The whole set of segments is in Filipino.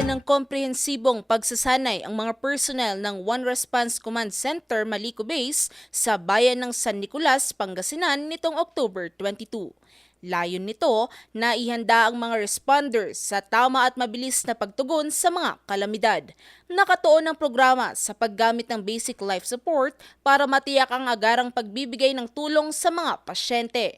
Handaan ng komprehensibong pagsasanay ang mga personnel ng One Response Command Center Malico Base sa bayan ng San Nicolas, Pangasinan nitong October 22. Layon nito na ihanda ang mga responders sa tama at mabilis na pagtugon sa mga kalamidad. Nakatuon ang programa sa paggamit ng basic life support para matiyak ang agarang pagbibigay ng tulong sa mga pasyente.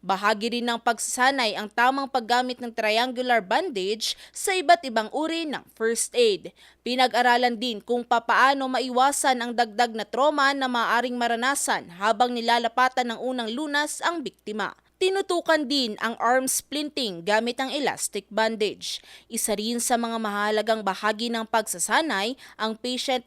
Bahagi rin ng pagsasanay ang tamang paggamit ng triangular bandage sa iba't ibang uri ng first aid. Pinag-aralan din kung papaano maiwasan ang dagdag na trauma na maaring maranasan habang nilalapatan ng unang lunas ang biktima. Tinutukan din ang arm splinting gamit ang elastic bandage. Isa rin sa mga mahalagang bahagi ng pagsasanay ang patient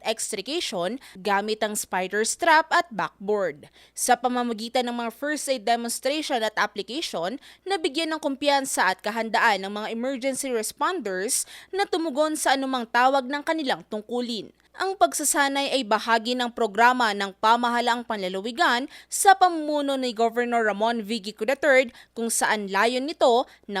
extrication gamit ang spider strap at backboard. Sa pamamagitan ng mga first aid demonstration at application, nabigyan ng kumpiyansa at kahandaan ng mga emergency responders na tumugon sa anumang tawag ng kanilang tungkulin. Ang pagsasanay ay bahagi ng programa ng pamahalaang panlalawigan sa pamumuno ni Governor Ramon Vigico III kung saan layon nito na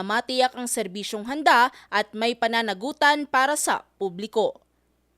matiyak ang serbisyong handa at may pananagutan para sa publiko.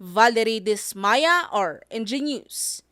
Valerie Dismaya or NG News.